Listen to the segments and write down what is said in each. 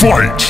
Fight!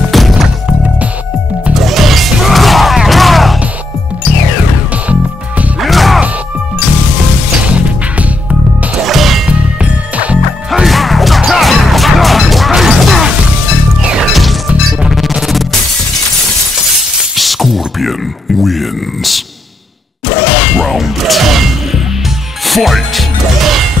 Fight!